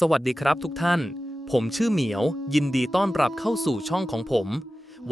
สวัสดีครับทุกท่าน ผมชื่อเหมียว ยินดีต้อนรับเข้าสู่ช่องของผม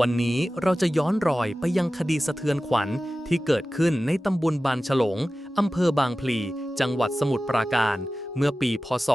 วันนี้เราจะย้อนรอยไปยังคดีสะเทือนขวัญที่เกิดขึ้นในตำบลบางฉลง อำเภอบางพลี จังหวัดสมุทรปราการ เมื่อปีพศ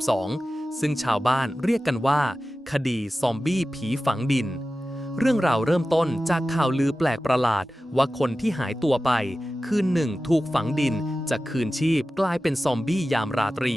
2552 ซึ่งชาวบ้านเรียกกันว่า คดีซอมบี้ผีฝังดินเรื่องราวเริ่มต้นจากข่าวลือแปลกประหลาด ว่าคนที่หายตัวไป คืนหนึ่งถูกฝังดิน จากคืนชีพกลายเป็นซอมบี้ยามราตรี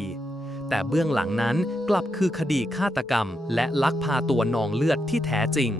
แต่เบื้องหลังนั้นกลับคือคดีฆาตกรรม และลักพาตัวนองเลือดที่แท้จริง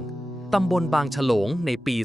ตำบลบางฉลงในปี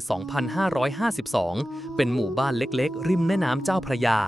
2552 เป็นหมู่บ้านเล็กๆ ริมแม่น้ำเจ้าพระยา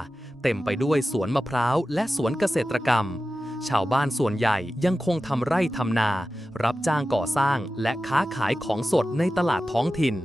เต็มไปด้วยสวนมะพร้าวและสวนเกษตรกรรม ชาวบ้านส่วนใหญ่ยังคงทำไร่ทำนา รับจ้างก่อสร้างและค้าขายของสดในตลาดท้องถิ่น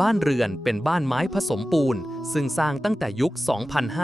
บ้านเรือนเป็นบ้านไม้ผสมปูน ซึ่งสร้างตั้งแต่ยุค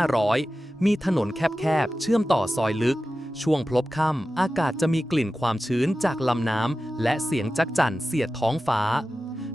2,500 มีถนนแคบๆ เชื่อมต่อซอยลึก ช่วงพลบค่ำอากาศจะมีกลิ่นความชื้นจากลำน้ำและเสียงจักจั่นเสียดท้องฟ้า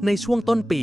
ในช่วงต้นปี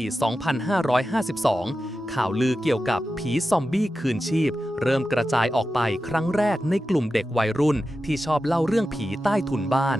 2552 ข่าวลือเกี่ยวกับผีซอมบี้คืนชีพ เริ่มกระจายออกไปครั้งแรกในกลุ่มเด็กวัยรุ่นที่ชอบเล่าเรื่องผีใต้ถุนบ้าน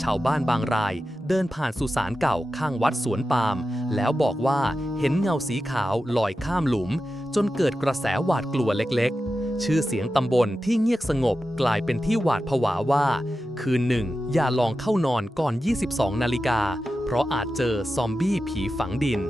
ชาวบ้านบางรายเดินผ่านสุสานเก่าข้างวัดสวนปาล์มแล้วบอกว่าเห็นเงาสีขาวลอยข้ามหลุม จนเกิดกระแสหวาดกลัวเล็กๆ ชื่อเสียงตำบลที่เงียบสงบกลายเป็นที่หวาดผวาว่า คืนหนึ่งอย่าลองเข้านอนก่อน 22 นาฬิกา เพราะอาจเจอซอมบี้ผีฝังดิน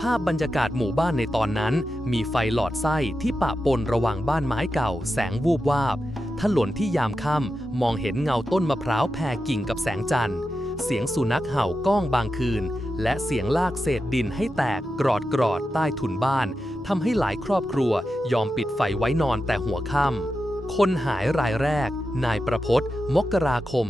ภาพบรรยากาศหมู่บ้านในตอนนั้น มีไฟหลอดไส้ที่ปะปนระหว่างบ้านไม้เก่า แสงวูบวาบถนนที่ยามค่ำมองเห็นเงาต้นมะพร้าวแผ่กิ่งกับแสงจันทร์ เสียงสุนัขเห่าก้องบางคืน และเสียงลากเศษดินให้แตกกรอดกรอดใต้ถุนบ้านทำให้หลายครอบครัวยอมปิดไฟไว้นอนแต่หัวค่ำคนหายรายแรก นายประพศมกราคม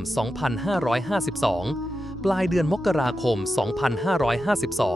2552ปลายเดือนมกราคม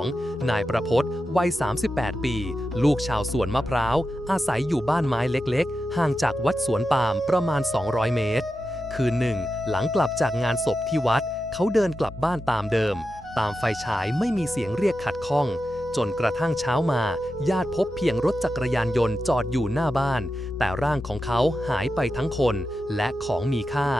2552 นายประพศวัย 38 ปี ลูกชาวสวนมะพร้าว อาศัยอยู่บ้านไม้เล็กๆ ห่างจากวัดสวนปาล์มประมาณ 200 เมตร คืนหนึ่ง หลังกลับจากงานศพที่วัด เขาเดินกลับบ้านตามเดิม ตามไฟฉายไม่มีเสียงเรียกขัดข้อง จนกระทั่งเช้ามา ญาติพบเพียงรถจักรยานยนต์จอดอยู่หน้าบ้าน แต่ร่างของเขาหายไปทั้งคนและของมีค่า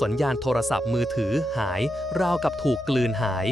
สัญญาณโทรศัพท์มือถือหาย ราวกับถูกกลืนหาย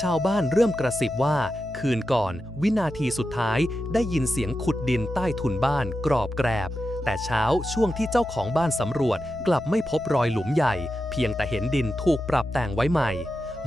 ชาวบ้านเริ่มกระซิบว่า คืนก่อน วินาทีสุดท้ายได้ยินเสียงขุดดินใต้ถุนบ้านกรอบแกรบแต่เช้าช่วงที่เจ้าของบ้านสำรวจกลับไม่พบรอยหลุมใหญ่ เพียงแต่เห็นดินถูกปรับแต่งไว้ใหม่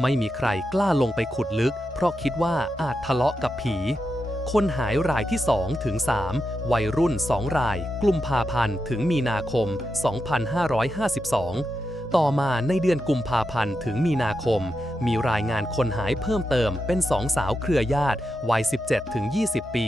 ไม่มีใครกล้าลงไปขุดลึก เพราะคิดว่าอาจทะเลาะกับผี คนหายรายที่2ถึง3วัยรุ่น 2 ราย กลุ่มพาพันธ์ถึงมีนาคม 2552ต่อมาในเดือนกุมภาพันธ์ถึงมีนาคม มีรายงานคนหายเพิ่มเติมเป็นสองสาวเครือญาติวัย 17ถึง20 ปี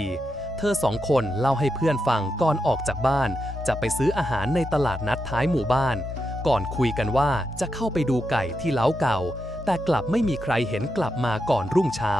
เธอสองคนเล่าให้เพื่อนฟังก่อนออกจากบ้าน จะไปซื้ออาหารในตลาดนัดท้ายหมู่บ้าน ก่อนคุยกันว่าจะเข้าไปดูไก่ที่เล้าเก่า แต่กลับไม่มีใครเห็นกลับมาก่อนรุ่งเช้า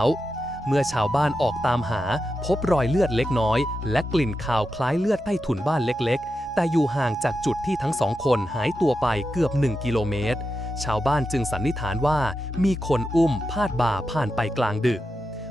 เมื่อชาวบ้านออกตามหา พบรอยเลือดเล็กน้อย และกลิ่นคาวคล้ายเลือดใต้ถุนบ้านเล็กๆ แต่อยู่ห่างจากจุดที่ทั้งสองคนหายตัวไปเกือบ 1 กิโลเมตร ชาวบ้านจึงสันนิษฐานว่ามีคนอุ้มพาดบ่าผ่านไปกลางดึก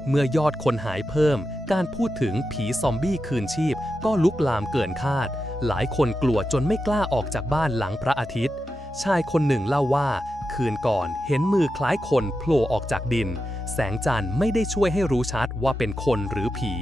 เมื่อยอดคนหายเพิ่ม การพูดถึงผีซอมบี้คืนชีพ ก็ลุกลามเกินคาด หลายคนกลัวจนไม่กล้าออกจากบ้านหลังพระอาทิตย์ ชายคนหนึ่งเล่าว่า คืนก่อน เห็นมือคล้ายคนโผล่ออกจากดิน แสงจันทร์ไม่ได้ช่วยให้รู้ชัดว่าเป็นคนหรือผี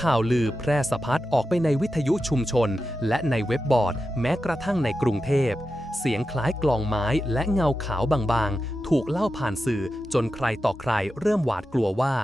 ข่าวลือแพร่สะพัดออกไปในวิทยุชุมชน และในเว็บบอร์ด แม้กระทั่งในกรุงเทพ เสียงคล้ายกลองไม้และเงาขาวบางๆ ถูกเล่าผ่านสื่อจนใครต่อใครเริ่มหวาดกลัวว่า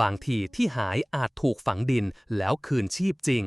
บางทีที่หายอาจถูกฝังดินแล้วคืนชีพจริง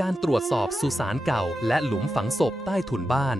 การตรวจสอบสุสานเก่า และหลุมฝังศพใต้ถุนบ้าน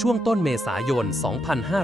ช่วงต้นเมษายน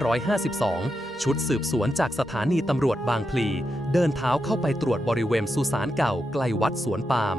2552 ชุดสืบสวนจากสถานีตำรวจบางพลี เดินเท้าเข้าไปตรวจบริเวณสุสานเก่าใกล้วัดสวนปาล์ม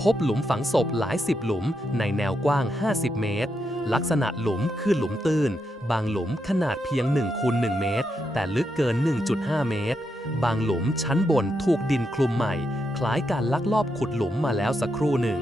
พบหลุมฝังศพหลายสิบหลุมในแนวกว้าง 50 เมตร ลักษณะหลุมคือหลุมตื้น บางหลุมขนาดเพียง1คูณ1เมตร แต่ลึกเกิน 1.5 เมตร บางหลุมชั้นบนถูกดินคลุมใหม่ คล้ายการลักลอบขุดหลุมมาแล้วสักครู่หนึ่ง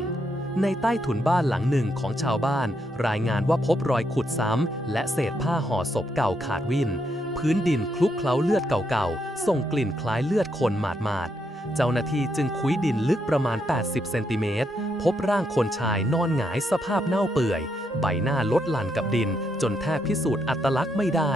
ในใต้ถุนบ้านหลังหนึ่งของชาวบ้าน รายงานว่าพบรอยขุดซ้ำ และเศษผ้าห่อศพเก่าขาดวินพื้นดินคลุกเคล้าเลือดเก่าๆ ส่งกลิ่นคล้ายเลือดคนหมาดๆ เจ้าหน้าที่จึงคุ้ยดินลึกประมาณ 80 เซนติเมตร พบร่างคนชายนอนหงายสภาพเน่าเปื่อย ใบหน้าลดหลั่นกับดิน จนแทบพิสูจน์อัตลักษณ์ไม่ได้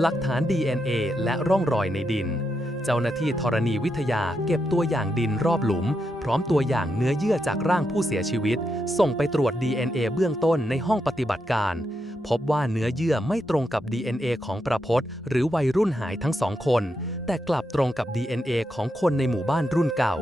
หลักฐาน DNA และร่องรอยในดิน เจ้าหน้าที่ธรณีวิทยาเก็บตัวอย่างดินรอบหลุม พร้อมตัวอย่างเนื้อเยื่อจากร่างผู้เสียชีวิต ส่งไปตรวจ DNA เบื้องต้นในห้องปฏิบัติการ พบว่าเนื้อเยื่อไม่ตรงกับ DNA ของประพศหรือวัยรุ่นหายทั้งสองคน แต่กลับตรงกับ DNA ของคนในหมู่บ้านรุ่นเก่า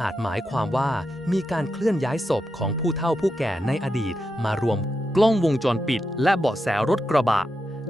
อาจหมายความว่ามีการเคลื่อนย้ายศพของผู้เฒ่าผู้แก่ในอดีต มารวมกล้องวงจรปิด และเบาะแสรถกระบะ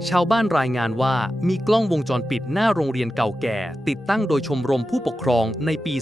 ชาวบ้านรายงานว่ามีกล้องวงจรปิดหน้าโรงเรียนเก่าแก่ ติดตั้งโดยชมรมผู้ปกครองในปี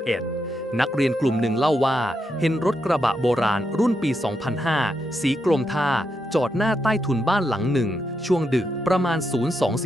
2551 นักเรียนกลุ่มหนึ่งเล่าว่า เห็นรถกระบะโบราณรุ่นปี 2005 สีกรมท่า จอดหน้าใต้ถุนบ้านหลังหนึ่ง ช่วงดึกประมาณ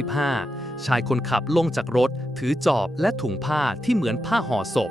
0.25 ชายคนขับลงจากรถ ถือจอบและถุงผ้าที่เหมือนผ้าห่อศพ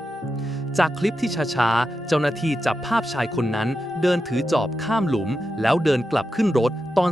จากคลิปที่ช้าๆ เจ้าหน้าที่จับภาพชายคนนั้น เดินถือจอบข้ามหลุม แล้วเดินกลับขึ้นรถตอน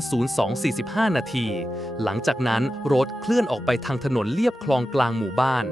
0245 นาที หลังจากนั้นรถเคลื่อนออกไปทางถนนเลียบคลองกลางหมู่บ้าน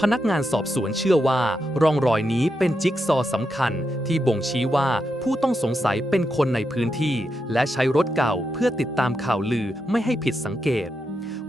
พนักงานสอบสวนเชื่อว่า ร่องรอยนี้เป็นจิ๊กซอสำคัญ ที่บ่งชี้ว่าผู้ต้องสงสัยเป็นคนในพื้นที่ และใช้รถเก่าเพื่อติดตามข่าวลือไม่ให้ผิดสังเกต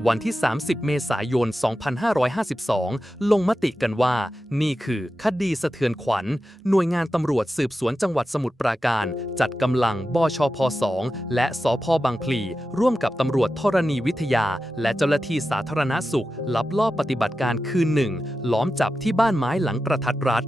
วันที่ 30 เมษายน 2552 ลงมติกันว่า นี่คือคดีสะเทือนขวัญ หน่วยงานตำรวจสืบสวนจังหวัดสมุทรปราการ จัดกำลังบชพ 2 และสพบางพลี ร่วมกับตำรวจธรณีวิทยา และเจ้าหน้าที่สาธารณสุข ลับลอบปฏิบัติการคืนหนึ่งล้อมจับที่บ้านไม้หลังกระทัดรัด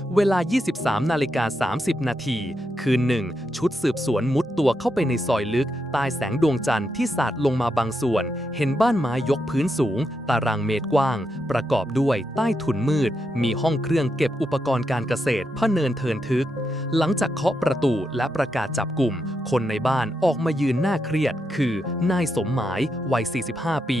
เวลา 23 นาฬิกา 30 นาที คืนหนึ่ง ชุดสืบสวนมุดตัวเข้าไปในซอยลึก ใต้แสงดวงจันทร์ที่สาดลงมาบางส่วน เห็นบ้านไม้ยกพื้นสูง ตารางเมตรกว้าง ประกอบด้วยใต้ถุนมืด มีห้องเครื่องเก็บอุปกรณ์การเกษตรพะเนินเทินทึก หลังจากเคาะประตูและประกาศจับกลุ่ม คนในบ้านออกมายืนหน้าเครียด คือนายสมหมายวัย 45 ปี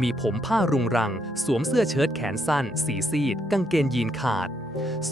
มีผมผ้ารุงรัง สวมเสื้อเชิ้ตแขนสั้น สีซีด กางเกงยีนขาด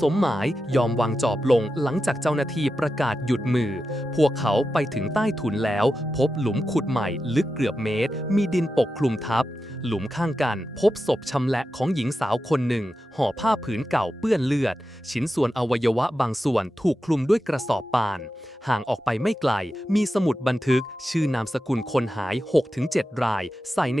สมหมายยอมวางจอบลงหลังจากเจ้าหน้าที่ประกาศหยุดมือ พวกเขาไปถึงใต้ถุนแล้ว พบหลุมขุดใหม่ลึกเกือบเมตร มีดินปกคลุมทับ หลุมข้างกัน พบศพชำแหละของหญิงสาวคนหนึ่ง ห่อผ้าผืนเก่าเปื้อนเลือด ชิ้นส่วนอวัยวะบางส่วนถูกคลุมด้วยกระสอบปาน ห่างออกไปไม่ไกล มีสมุดบันทึก ชื่อนามสกุลคนหาย 6-7 ราย ใส่ใน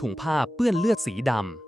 ถุงผ้าเปื้อนเลือดสีดำ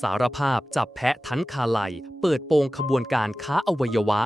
สารภาพจับแพะทันคาไลเปิดโปงขบวนการค้าอวัยวะ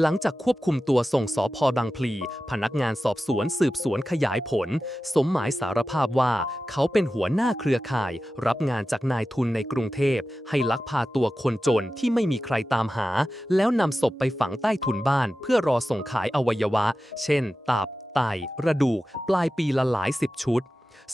หลังจากควบคุมตัวส่งสอพอบางพลี พนักงานสอบสวนสืบสวนขยายผล สมหมายสารภาพว่าเขาเป็นหัวหน้าเครือข่าย รับงานจากนายทุนในกรุงเทพ ให้ลักพาตัวคนจนที่ไม่มีใครตามหา แล้วนำศพไปฝังใต้ถุนบ้าน เพื่อรอส่งขายอวัยวะ เช่น ตับไตกระดูก ปลายปีละหลายสิบชุด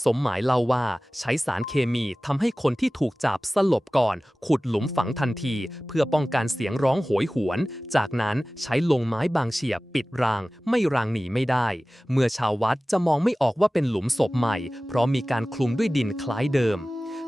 สมหมายเล่าว่าใช้สารเคมีทำให้คนที่ถูกจับสลบก่อน ขุดหลุมฝังทันที เพื่อป้องกันเสียงร้องโหยหวน จากนั้นใช้ลงไม้บางเฉียบปิดราง ไม่รางหนีไม่ได้ เมื่อชาววัดจะมองไม่ออกว่าเป็นหลุมศพใหม่ เพราะมีการคลุมด้วยดินคล้ายเดิม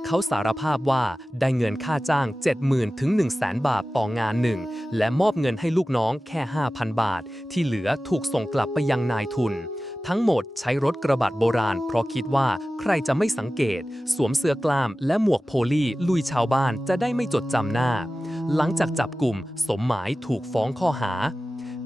เขาสารภาพว่าได้เงินค่าจ้าง 70,000ถึง100,000 บาทต่องานหนึ่ง และมอบเงินให้ลูกน้องแค่ 5,000 บาท ที่เหลือถูกส่งกลับไปยังนายทุน ทั้งหมดใช้รถกระบะโบราณ เพราะคิดว่าใครจะไม่สังเกต สวมเสื้อกล้ามและหมวกโพลีลุยชาวบ้านจะได้ไม่จดจำหน้า หลังจากจับกลุ่มสมหมายถูกฟ้องข้อหา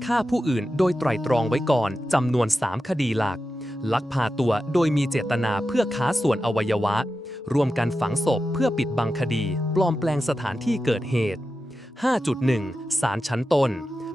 ฆ่าผู้อื่นโดยไตร่ตรองไว้ก่อนจำนวน 3 คดีหลัก ลักพาตัวโดยมีเจตนาเพื่อค้าส่วนอวัยวะ ร่วมกันฝังศพเพื่อปิดบังคดี ปลอมแปลงสถานที่เกิดเหตุ 5.1 ศาลชั้นต้น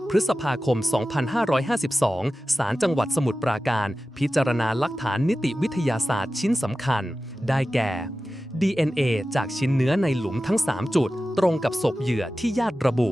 พฤษภาคม 2552 ศาลจังหวัดสมุทรปราการ พิจารณาหลักฐานนิติวิทยาศาสตร์ชิ้นสำคัญ ได้แก่ DNA จากชิ้นเนื้อในหลุมทั้ง 3 จุด ตรงกับศพเหยื่อที่ญาติระบุ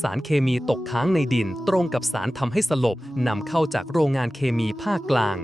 สารเคมีตกค้างในดิน ตรงกับสารทำให้สลบนำเข้าจากโรงงานเคมีภาคกลาง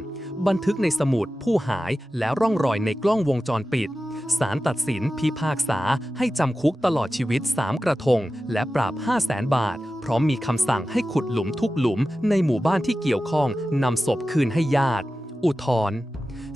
บันทึกในสมุดผู้หายและร่องรอยในกล้องวงจรปิดศาลตัดสินพิพากษาให้จำคุกตลอดชีวิต 3 กระทง และปรับ 5 0 0แสนบาท พร้อมมีคำสั่งให้ขุดหลุมทุกหลุมในหมู่บ้านที่เกี่ยวข้องนำศพคืนให้ญาติ อุทธรณ์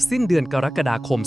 สิ้นเดือนกรกฎาคม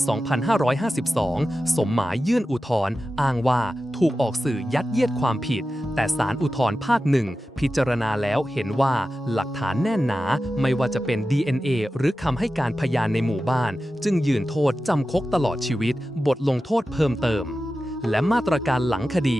2552 สมหมายยื่นอุทธรณ์อ้างว่าถูกออกสื่อยัดเยียดความผิด แต่ศาลอุทธรณ์ภาคหนึ่งพิจารณาแล้วเห็นว่าหลักฐานแน่นหนาไม่ว่าจะเป็น DNA หรือคำให้การพยานในหมู่บ้าน จึงยืนโทษจำคุกตลอดชีวิต บทลงโทษเพิ่มเติม และมาตรการหลังคดี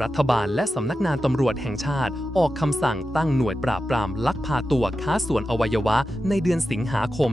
รัฐบาลและสำนักงานตำรวจแห่งชาติ ออกคำสั่งตั้งหน่วยปราบปรามลักพาตัวค้าส่วนอวัยวะ ในเดือนสิงหาคม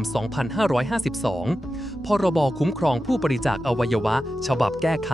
2552 พรบคุ้มครองผู้บริจาคอวัยวะ ฉบับแก้ไข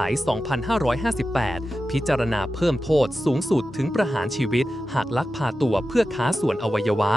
2558 พิจารณาเพิ่มโทษสูงสุดถึงประหารชีวิต หากลักพาตัวเพื่อค้าส่วนอวัยวะ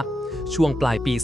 ช่วงปลายปี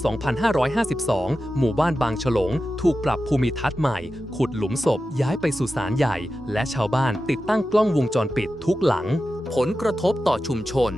2552 หมู่บ้านบางฉลง ถูกปรับภูมิทัศน์ใหม่ ขุดหลุมศพย้ายไปสุสานใหญ่ และชาวบ้านติดตั้งกล้องวงจรปิดทุกหลัง ผลกระทบต่อชุมชน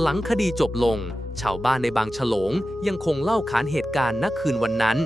หลังคดีจบลง ชาวบ้านในบางฉลง ยังคงเล่าขานเหตุการณ์ณคืนวันนั้น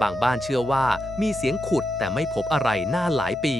บางบ้านเชื่อว่ามีเสียงขุดแต่ไม่พบอะไรน่าหลายปี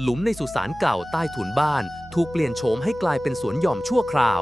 หลุมในสุสานเก่าใต้ถุนบ้าน ถูกเปลี่ยนโฉมให้กลายเป็นสวนหย่อมชั่วคราว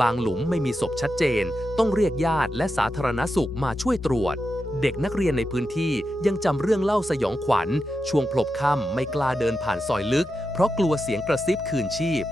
บางหลุมไม่มีศพชัดเจน ต้องเรียกญาติและสาธารณสุขมาช่วยตรวจ เด็กนักเรียนในพื้นที่ยังจำเรื่องเล่าสยองขวัญ ช่วงพลบค่ำไม่กล้าเดินผ่านซอยลึก เพราะกลัวเสียงกระซิบคืนชีพ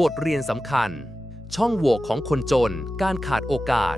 บทเรียนสำคัญ ช่องโหว่ของคนจน การขาดโอกาส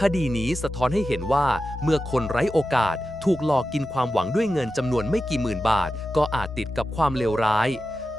คดีนี้สะท้อนให้เห็นว่า เมื่อคนไร้โอกาส ถูกหลอกกินความหวังด้วยเงินจำนวนไม่กี่หมื่นบาท ก็อาจติดกับความเลวร้าย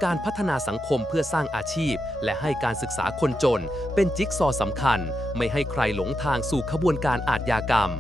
การพัฒนาสังคมเพื่อสร้างอาชีพ และให้การศึกษาคนจน เป็นจิ๊กซอสำคัญ ไม่ให้ใครหลงทางสู่ขบวนการอาทยากรรม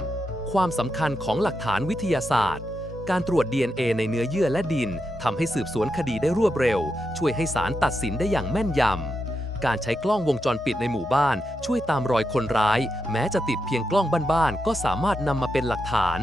ความสำคัญของหลักฐานวิทยาศาสตร์ การตรวจ DNA ในเนื้อเยื่อและดินทำให้สืบสวนคดีได้รวดเร็ว ช่วยให้ศาลตัดสินได้อย่างแม่นยำการใช้กล้องวงจรปิดในหมู่บ้าน ช่วยตามรอยคนร้าย แม้จะติดเพียงกล้องบ้านๆก็สามารถนำมาเป็นหลักฐาน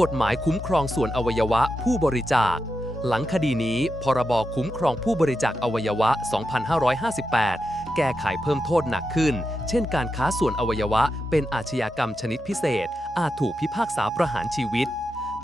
กฎหมายคุ้มครองส่วนอวัยวะผู้บริจาค หลังคดีนี้ พรบคุ้มครองผู้บริจาคอวัยวะ 2558 แก้ไขเพิ่มโทษหนักขึ้น เช่นการค้าส่วนอวัยวะ เป็นอาชญากรรมชนิดพิเศษ อาจถูกพิพากษาประหารชีวิต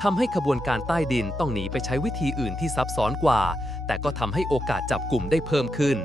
ทำให้ขบวนการใต้ดินต้องหนีไปใช้วิธีอื่นที่ซับซ้อนกว่า แต่ก็ทำให้โอกาสจับกลุ่มได้เพิ่มขึ้น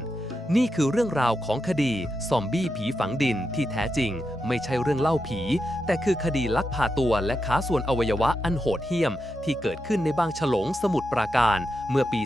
นี่คือเรื่องราวของคดีซอมบี้ผีฝังดินที่แท้จริง ไม่ใช่เรื่องเล่าผี แต่คือคดีลักพาตัวและค้าส่วนอวัยวะอันโหดเหี้ยม ที่เกิดขึ้นในบางฉลงสมุทรปราการ เมื่อปี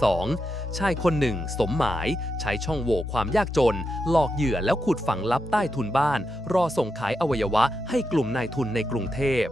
2552 ชายคนหนึ่ง สมหมาย ใช้ช่องโหว่ความยากจน หลอกเหยื่อแล้วขุดฝังลับใต้ทุนบ้าน รอส่งขายอวัยวะให้กลุ่มนายทุนในกรุงเทพ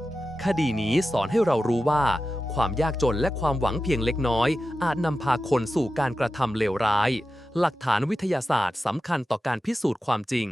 คดีนี้สอนให้เรารู้ว่า ความยากจนและความหวังเพียงเล็กน้อย อาจนำพาคนสู่การกระทำเลวร้าย หลักฐานวิทยาศาสตร์สำคัญต่อการพิสูจน์ความจริง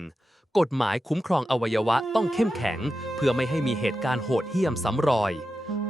กฎหมายคุ้มครองอวัยวะต้องเข้มแข็ง เพื่อไม่ให้มีเหตุการณ์โหดเหี้ยมซ้ำรอย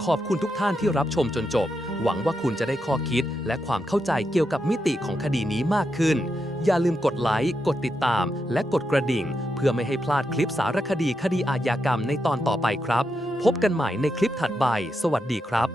ขอบคุณทุกท่านที่รับชมจนจบ หวังว่าคุณจะได้ข้อคิดและความเข้าใจเกี่ยวกับมิติของคดีนี้มากขึ้น อย่าลืมกดไลค์ กดติดตาม และกดกระดิ่ง เพื่อไม่ให้พลาดคลิปสารคดีคดีอาญากรรมในตอนต่อไปครับ พบกันใหม่ในคลิปถัดไป สวัสดีครับ